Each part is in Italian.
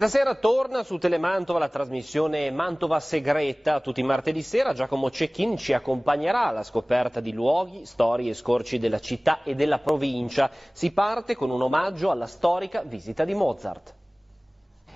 Stasera torna su Telemantova la trasmissione Mantova Segreta. Tutti martedì sera Giacomo Cecchin ci accompagnerà alla scoperta di luoghi, storie e scorci della città e della provincia. Si parte con un omaggio alla storica visita di Mozart.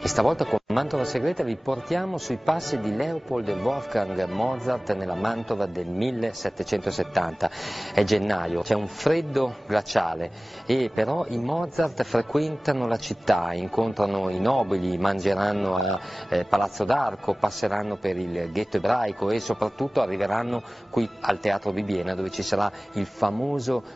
E stavolta con Mantova Segreta vi portiamo sui passi di Leopold Wolfgang Mozart nella Mantova del 1770. È gennaio, c'è un freddo glaciale e però i Mozart frequentano la città, incontrano i nobili, mangeranno a eh, Palazzo d'Arco, passeranno per il ghetto ebraico e soprattutto arriveranno qui al Teatro Bibiena dove ci sarà il famoso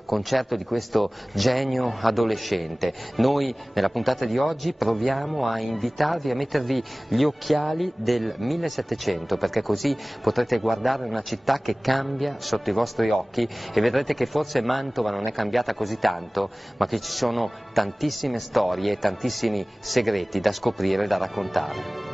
concerto di questo genio adolescente. Noi nella puntata di oggi proviamo a invitare invitarvi a mettervi gli occhiali del 1700 perché così potrete guardare una città che cambia sotto i vostri occhi e vedrete che forse Mantova non è cambiata così tanto ma che ci sono tantissime storie e tantissimi segreti da scoprire e da raccontare.